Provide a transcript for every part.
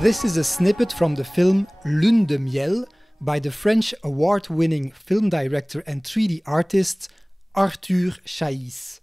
This is a snippet from the film Lune de Miel by the French award winning film director and 3D artist Arthur Chays.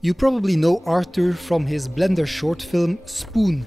You probably know Arthur from his Blender short film Spoon,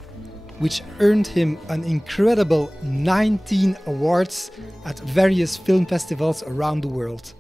which earned him an incredible 19 awards at various film festivals around the world.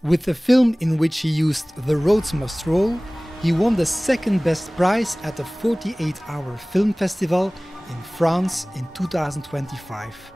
With the film in which he used The Roads Must Roll, he won the second best prize at the 48 Hour Film Festival in France in 2025.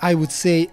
I would say,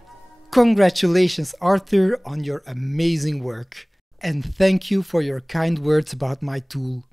congratulations, Arthur, on your amazing work. And thank you for your kind words about my tool.